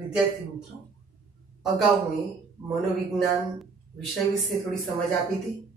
વિદ્યાર્થી મિત્રો, અગાઉ મેં મનોવિજ્ઞાન વિષય વિશે થોડી સમજ આપી હતી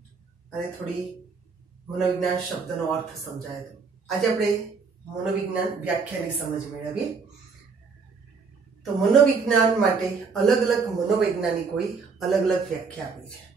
અને થોડી મનોવિજ્ઞાન શબ્દનો અર્થ સમજાયો હતો. આજે આપણે મનોવિજ્ઞાન વ્યાખ્યાની સમજ મેળવીએ. તો મનોવિજ્ઞાન માટે અલગ અલગ મનોવૈજ્ઞાનિકોએ અલગ અલગ વ્યાખ્યા આપી છે.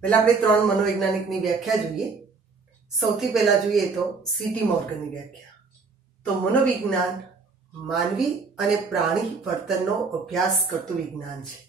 પહેલા આપણે ત્રણ મનોવૈજ્ઞાનિકની વ્યાખ્યા જોઈએ. સૌથી પહેલા જોઈએ તો સીટી મોર્ગનની વ્યાખ્યા. તો મનોવિજ્ઞાન માનવી અને પ્રાણી વર્તનનો અભ્યાસ કરતું વિજ્ઞાન છે.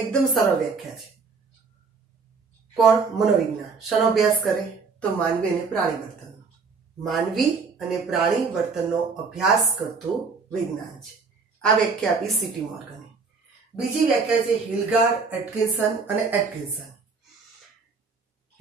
એકદમ સરળ વ્યાખ્યા છે. કોણ? મનોવિજ્ઞાન. શનો અભ્યાસ કરે? તો માનવી અને પ્રાણી વર્તનનો. માનવી અને પ્રાણી વર્તનનો અભ્યાસ કરતું વિજ્ઞાન છે. આ વ્યાખ્યા આપી સિટી મોર્ગને. બીજી વ્યાખ્યા છે હિલગાર્ડ એટકિન્સન અને એટકિન્સન.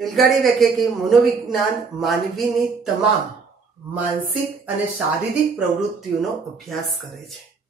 હિલગાર્ડે વ્યાખ્યા કે મનોવિજ્ઞાન માનવીની તમામ માનસિક અને શારીરિક પ્રવૃત્તિઓનો અભ્યાસ કરે છે.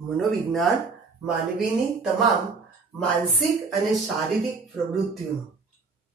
મનોવિજ્ઞાન, માનવીની તમામ માનસિક અને શારીરિક પ્રવૃત્તિઓનો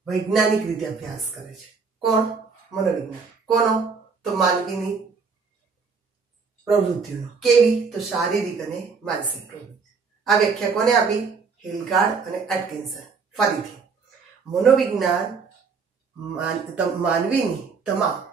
વૈજ્ઞાનિક રીતે અભ્યાસ કરે છે. કોણ? મનોવિજ્ઞાન. કોનો? તો માનવીની પ્રવૃત્તિઓનો. કેવી? તો શારીરિક અને માનસિક પ્રવૃત્તિ. આ વ્યાખ્યા કોને આપી? હિલગાર્ડ અને એટકિન્સન. ફરીથી. મનોવિજ્ઞાન માનવીની તમામ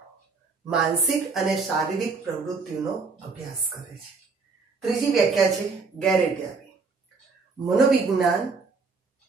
માનસિક અને શારીરિક પ્રવૃત્તિઓનો અભ્યાસ કરે છે. ત્રીજી વ્યાખ્યા છે ગેરેટી આપી મનોવિજ્ઞાન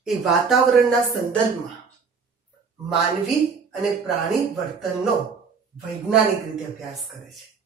એ વાતાવરણના સંદર્ભમાં માનવી અને પ્રાણી વર્તનનો વૈજ્ઞાનિક રીતે અભ્યાસ કરે છે.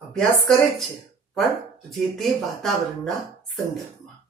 અભ્યાસ કરે જ છે, પણ જે તે વાતાવરણના સંદર્ભમાં.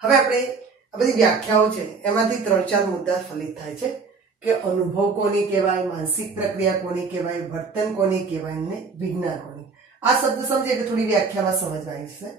હવે આપણે આ બધી વ્યાખ્યાઓ છે, એમાંથી ત્રણ ચાર મુદ્દા ફલિત થાય છે. કે અનુભવ કોની કહેવાય માનસિક પ્રક્રિયા કોની કહેવાય વર્તન કોની કહેવાય ને વિજ્ઞાન કોની આ શબ્દ સમજે એટલે થોડી વ્યાખ્યામાં સમજવાની છે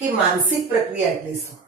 કે માનસિક પ્રક્રિયા એટલે શું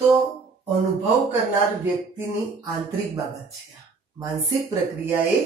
તો અનુભવ કરનાર વ્યક્તિની આંતરિક બાબત છે માનસિક પ્રક્રિયા એ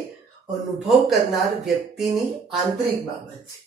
અનુભવ કરનાર વ્યક્તિની આંતરિક બાબત છે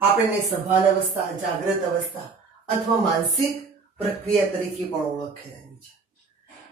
આપણને સભાન અવસ્થા જાગ્રત અવસ્થા અથવા માનસિક પ્રક્રિયા તરીકે પણ ઓળખેલી છે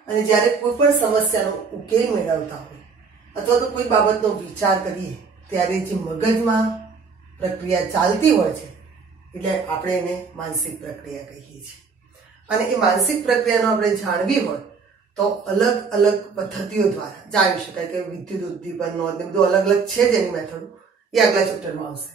અને જ્યારે કોઈ પણ સમસ્યાનો ઉકેલ મેળવતા હોય, અથવા તો કોઈ બાબતનો વિચાર કરીએ, ત્યારે જે મગજમાં પ્રક્રિયા ચાલતી હોય છે, એટલે આપણે એને માનસિક પ્રક્રિયા કહીએ છીએ. અને એ માનસિક પ્રક્રિયાનો આપણે જાણવી હોય, તો અલગ અલગ પદ્ધતિઓ દ્વારા જાણી શકાય કે વિદ્યુત ઉદ્દીપનનો બધું અલગ અલગ છે જ એની મેથડ એ આગલા ચેપ્ટરમાં આવશે.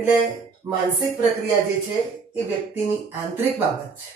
એટલે માનસિક પ્રક્રિયા જે છે, એ વ્યક્તિની આંતરિક બાબત છે.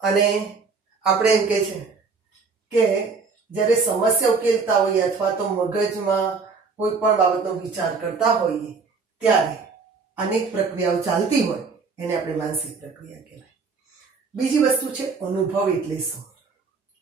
અને આપણે એમ કે છે કે જ્યારે સમસ્યા ઉકેલતા હોઈએ અથવા તો મગજમાં કોઈ પણ બાબતનો વિચાર કરતા હોઈએ, ત્યારે અનેક પ્રક્રિયાઓ ચાલતી હોય, એને આપણે માનસિક પ્રક્રિયા કહેવાય. બીજી વસ્તુ છે અનુભવ એટલે શું?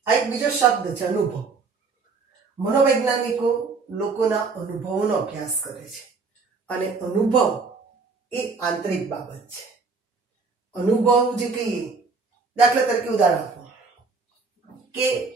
આ એક બીજો શબ્દ છે અનુભવ. મનોવૈજ્ઞાનિકો લોકોના અનુભવોનો અભ્યાસ કરે છે અને અનુભવ એ આંતરિક બાબત છે. અનુભવ જે કહીએ, દાખલા તરીકે ઉદાહરણ. કે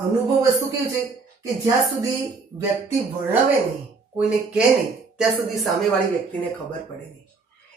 અનુભવ વસ્તુ કેવું છે? કે જ્યાં સુધી વ્યક્તિ વર્ણવે નહીં, કોઈને કહે નહીં, ત્યાં સુધી સામેવાળી વ્યક્તિને ખબર પડે નહીં.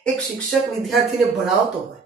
એક શિક્ષક વિદ્યાર્થીને ભણાવતો હોય,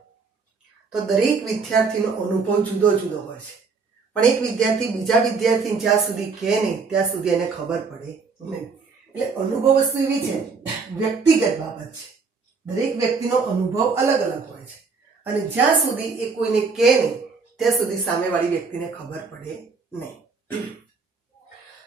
તો દરેક વિદ્યાર્થીનો અનુભવ જુદો જુદો હોય છે. પણ એક વિદ્યાર્થી બીજા વિદ્યાર્થી જ્યાં સુધી કહે નહીં, ત્યાં સુધી એને ખબર પડે નહીં. એટલે અનુભવ વસ્તુ એવી છે, વ્યક્તિગત બાબત છે. દરેક વ્યક્તિનો અનુભવ અલગ અલગ હોય છે. અને જ્યાં સુધી એ કોઈને કહે નહીં ત્યાં સુધી સામેવાળી વ્યક્તિને ખબર પડે નહીં.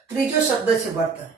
ત્રીજો શબ્દ છે વર્તન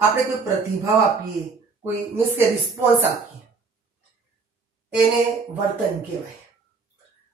આપણે કોઈ પ્રતિભાવ આપીએ, કોઈ મીન્સ કે રિસ્પોન્સ આપીએ, એને વર્તન કહેવાય.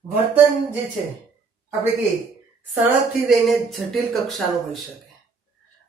વર્તન જે છે, આપણે કહીએ, સરળથી લઈને જટિલ કક્ષાનું હોઈ શકે.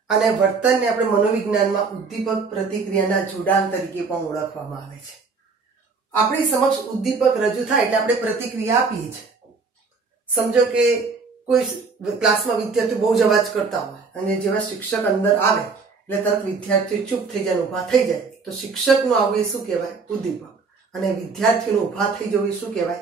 અને વર્તનને આપણે મનોવિજ્ઞાનમાં ઉદ્દીપક પ્રતિક્રિયાના જોડાણ તરીકે પણ ઓળખવામાં આવે છે. આપણી સમક્ષ ઉદ્દીપક રજૂ થાય એટલે આપણે પ્રતિક્રિયા આપીએ છીએ. સમજો કે કોઈ ક્લાસમાં વિદ્યાર્થીઓ બહુ જ અવાજ કરતા હોય અને જેવા શિક્ષક અંદર આવે, એટલે તરત વિદ્યાર્થીઓ ચૂપ થઈ જાય ઊભા થઈ જાય, તો શિક્ષકનું આવું એ શું કહેવાય? ઉદ્દીપક. અને વિદ્યાર્થીઓનું ઊભા થઈ જવું એ શું કહેવાય?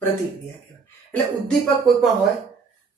પ્રતિક્રિયા કહેવાય. એટલે ઉદ્દીપક કોઈ પણ હોય,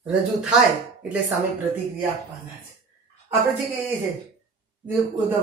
રજૂ થાય, એટલે સામે પ્રતિક્રિયા આપવાના છે. આપણે જે કહીએ છીએ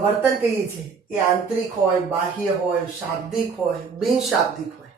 વર્તન કહીએ છીએ, એ આંતરિક હોય, બાહ્ય હોય, શાબ્દિક હોય, બિનશાબ્દિક હોય.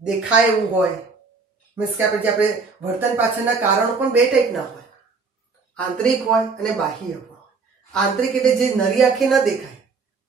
દેખાય એવું હોય મીન્સ કે આપણે જે આપણે વર્તન પાછળના કારણો પણ બે ટાઈપના હોય. આંતરિક હોય અને બાહ્ય હોય. આંતરિક એટલે જે નરી આંખે ન દેખાય,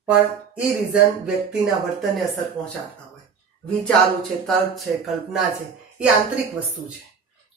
પણ એ રીઝન વ્યક્તિના વર્તનને અસર પહોંચાડતા હોય. વિચારો છે, તર્ક છે, કલ્પના છે, એ આંતરિક વસ્તુ છે.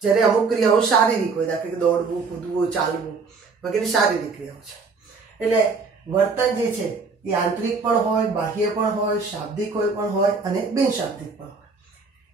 જ્યારે અમુક ક્રિયાઓ શારીરિક હોય, દાખલા દોડવું, કૂદવું, ચાલવું વગેરે શારીરિક ક્રિયાઓ છે. એટલે વર્તન જે છે, એ આંતરિક પણ હોય, બાહ્ય પણ હોય, શાબ્દિક હોય પણ હોય અને બિનશાબ્દિક પણ હોય.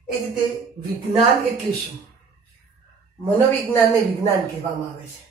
એ રીતે વિજ્ઞાન એટલે શું? મનોવિજ્ઞાનને વિજ્ઞાન કહેવામાં આવે છે.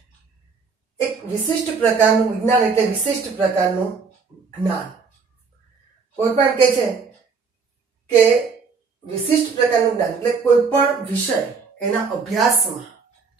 એક વિશિષ્ટ પ્રકારનું વિજ્ઞાન એટલે વિશિષ્ટ પ્રકારનું જ્ઞાન. કોઈ પણ કહે છે કે વિશિષ્ટ પ્રકારનું જ્ઞાન એટલે કોઈ પણ વિષય એના અભ્યાસમાં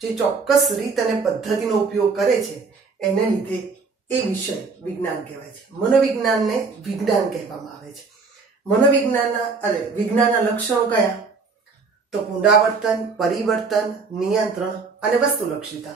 જે ચોક્કસ રીત અને પદ્ધતિનો ઉપયોગ કરે છે, એને લીધે એ વિષય વિજ્ઞાન કહેવાય છે. મનોવિજ્ઞાનને વિજ્ઞાન કહેવામાં આવે છે. મનોવિજ્ઞાનના, અરે, વિજ્ઞાનના લક્ષણો કયા? તો પુનરાવર્તન, પરિવર્તન, નિયંત્રણ અને વસ્તુલક્ષિતા.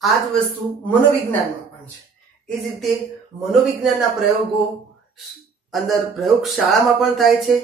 આ જ વસ્તુ મનોવિજ્ઞાનમાં પણ છે. એ જ રીતે મનોવિજ્ઞાનના પ્રયોગો અંદર પ્રયોગશાળામાં પણ થાય છે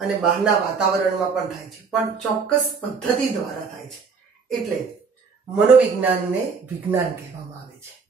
અને બહારના વાતાવરણમાં પણ થાય છે. પણ ચોક્કસ પદ્ધતિ દ્વારા થાય છે. એટલે મનોવિજ્ઞાનને વિજ્ઞાન કહેવામાં આવે છે.